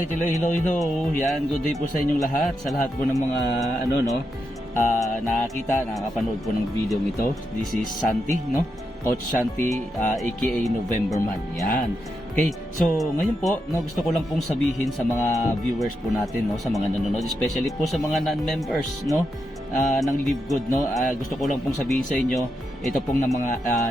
Alright, hello, hello, hello. Yan, good day po sa inyong lahat. Sa lahat po ng mga, ano, no, ah, nakakita, nakakapanood po ng video ito. This is Santi, no? Coach Santi, ah, aka November Man. Yan. Okay, so ngayon po, no, gusto ko lang pong sabihin sa mga viewers po natin, no, sa mga nanonood, especially po sa mga non-members, no, ah, ng Live Good, no. Ah, gusto ko lang pong sabihin sa inyo, ito pong na mga ah,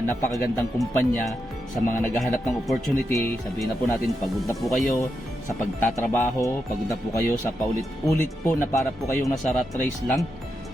napakagandang kumpanya sa mga naghahanap ng opportunity. Sabihin na po natin, pagod na po kayo sa pagtatrabaho, pagod na po kayo sa paulit-ulit po na para po kayong nasa rat race lang.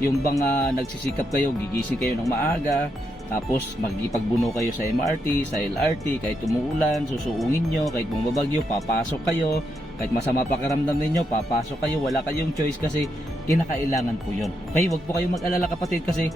Yung bang ah, nagsisikap kayo, gigising kayo ng maaga, tapos magipagbuno kayo sa MRT, sa LRT, kahit umuulan, susuungin nyo, kahit bumabagyo, papasok kayo, kahit masama pakiramdam ninyo, papasok kayo, wala kayong choice kasi kinakailangan po yun. Okay, wag po kayong mag-alala kapatid kasi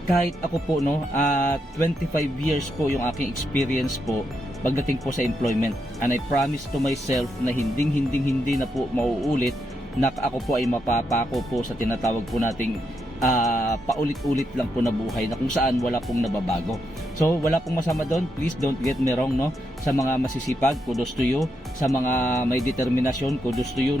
kahit ako po no, ah 25 years po yung aking experience po pagdating po sa employment. And I promise to myself na hinding hinding hindi na po mauulit na ako po ay mapapako po sa tinatawag po nating ah, paulit-ulit lang po na buhay na kung saan wala pong nababago. So wala pong masama doon. Please don't get me wrong no. Sa mga masisipag, kudos to you. Sa mga may determinasyon, kudos to you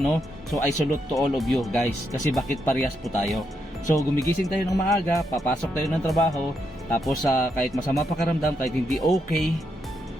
no. So I salute to all of you guys kasi bakit parehas po tayo. So gumigising tayo ng maaga, papasok tayo ng trabaho, tapos sa kahit masama pakiramdam, kahit hindi okay,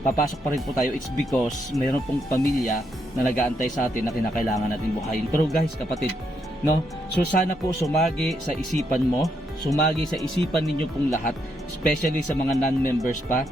papasok pa rin po tayo. It's because mayroon pong pamilya na nag-aantay sa atin na kinakailangan natin buhayin. Pero guys, kapatid, no? So sana po sumagi sa isipan mo, sumagi sa isipan ninyo pong lahat, especially sa mga non-members pa,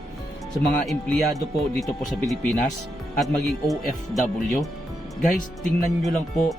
sa mga empleyado po dito po sa Pilipinas at maging OFW. Guys, tingnan nyo lang po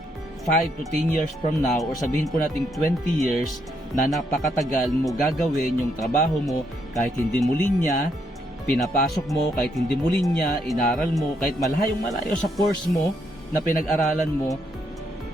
5 to 10 years from now or sabihin po nating 20 years na napakatagal mo gagawin yung trabaho mo kahit hindi mo linya, pinapasok mo, kahit hindi mo linya, inaral mo, kahit malayong malayo sa course mo na pinag-aralan mo,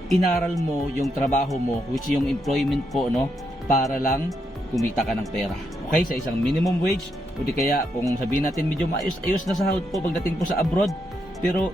inaral mo yung trabaho mo, which yung employment po, no, para lang kumita ka ng pera. Okay, sa isang minimum wage, o di kaya kung sabihin natin medyo maayos-ayos na sahod po pagdating po sa abroad, pero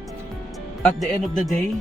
at the end of the day,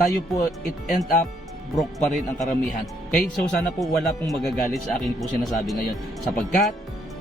tayo po, it end up broke pa rin ang karamihan. Okay, so sana po wala pong magagalit sa akin po sinasabi ngayon. Sapagkat,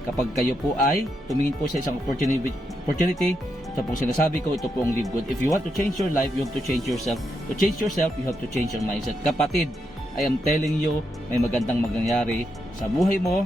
kapag kayo po ay tumingin po sa isang opportunity, opportunity ito pong sinasabi ko, ito po ang live good. If you want to change your life, you have to change yourself. To change yourself, you have to change your mindset. Kapatid, I am telling you, may magandang mangyayari sa buhay mo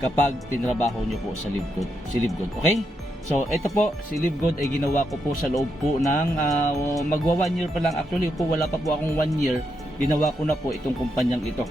kapag tinrabaho nyo po sa live good. Si live good, okay? So, ito po, si Live Good ay ginawa ko po sa loob po ng ah, magwa one year pa lang. Actually po, wala pa po akong one year. Ginawa ko na po itong kumpanyang ito.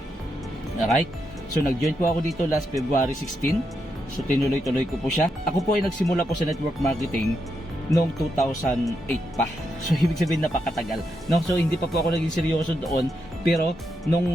Alright? So, nag-join po ako dito last February 16. So, tinuloy-tuloy ko po siya. Ako po ay nagsimula po sa network marketing noong 2008 pa. So, ibig sabihin napakatagal. No? So, hindi pa po ako naging seryoso doon. Pero, nung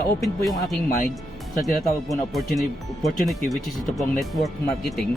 na-open po yung aking mind sa tinatawag po na opportunity, opportunity which is ito pong network marketing,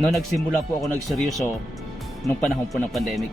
no nagsimula po ako nagseryoso nung panahon po ng pandemic.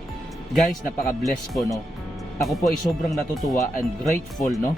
Guys, napaka-blessed po no. Ako po ay sobrang natutuwa and grateful no.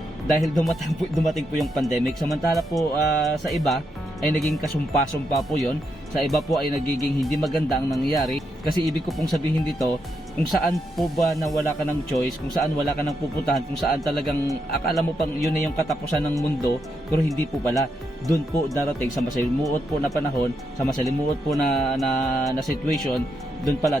Dahil dumating po, dumating po yung pandemic. Samantala po ah, sa iba ay naging kasumpa-sumpa po yon. Sa iba po ay nagiging hindi maganda ang nangyayari. Kasi ibig ko pong sabihin dito, kung saan po ba na wala ka ng choice, kung saan wala ka ng pupuntahan, kung saan talagang akala mo pang yun na yung katapusan ng mundo, pero hindi po pala. Doon po darating sa masalimuot po na panahon, sa masalimuot po na, na, na situation, doon pala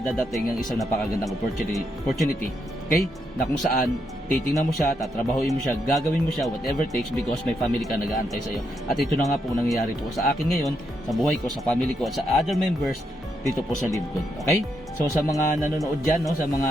dadating ang isang napakagandang opportunity. opportunity. Okay? Na kung saan, titingnan mo siya, tatrabahuin mo siya, gagawin mo siya, whatever takes because may family ka nag-aantay sa iyo. At ito na nga po nangyayari po sa akin ngayon, sa buhay ko, sa family ko, at sa other members dito po sa Live Good. Okay? So sa mga nanonood diyan, no, sa mga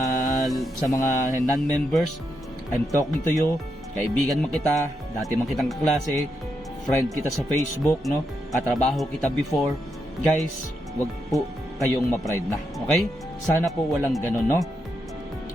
sa mga non-members, I'm talking to you. Kaibigan mo kita, dati man kitang kaklase, friend kita sa Facebook, no? Katrabaho kita before. Guys, wag po kayong ma-pride na. Okay? Sana po walang ganun, no?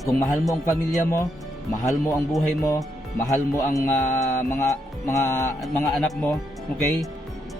Kung mahal mo ang pamilya mo, mahal mo ang buhay mo, mahal mo ang ah, mga mga mga anak mo, okay?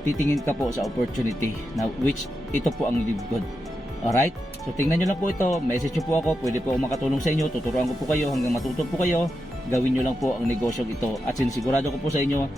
Titingin ka po sa opportunity na which ito po ang live good. Alright? So tingnan nyo lang po ito, message nyo po ako, pwede po ako makatulong sa inyo, tuturuan ko po kayo hanggang matuto po kayo, gawin nyo lang po ang negosyo ito. At sinisigurado ko po sa inyo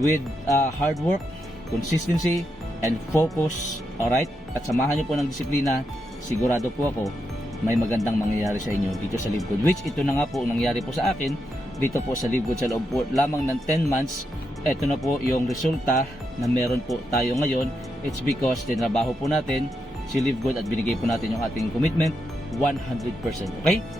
with ah, hard work, consistency, and focus, alright? At samahan nyo po ng disiplina, sigurado po ako may magandang mangyayari sa inyo dito sa Live Good. Which ito na nga po ang nangyari po sa akin dito po sa Live Good sa loob po lamang ng 10 months. Ito na po yung resulta na meron po tayo ngayon. It's because tinrabaho po natin si Live Good at binigay po natin yung ating commitment 100%. Okay?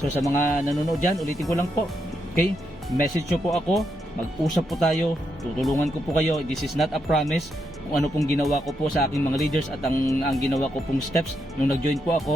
So sa mga nanonood dyan, ulitin ko lang po. Okay? Message nyo po ako. Mag-usap po tayo. Tutulungan ko po kayo. This is not a promise. Kung ano pong ginawa ko po sa aking mga leaders at ang, ang ginawa ko pong steps nung nag-join po ako,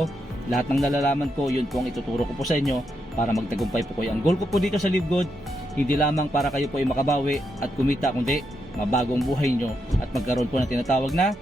lahat ng nalalaman ko, yun po ang ituturo ko po sa inyo para magtagumpay po kayo. Ang goal ko po dito sa Live Good, hindi lamang para kayo po ay makabawi at kumita, kundi mabago ang buhay nyo at magkaroon po ng tinatawag na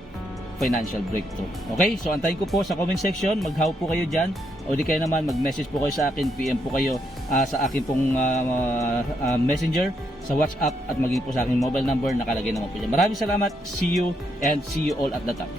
financial breakthrough. Okay? So antayin ko po sa comment section, maghaw po kayo dyan o di kayo naman mag-message po kayo sa akin, PM po kayo ah, sa akin pong ah, ah, messenger, sa WhatsApp at maging po sa aking mobile number nakalagay naman po dyan. Maraming salamat. See you and see you all at the top.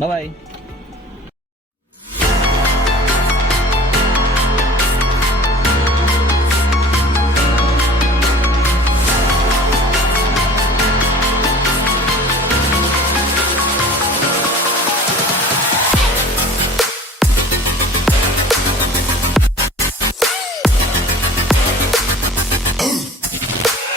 Bye-bye.